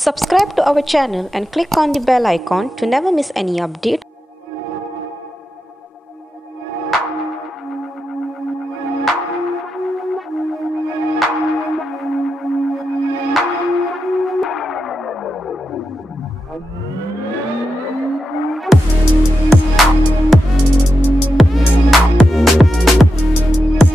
Subscribe to our channel and click on the bell icon to never miss any update.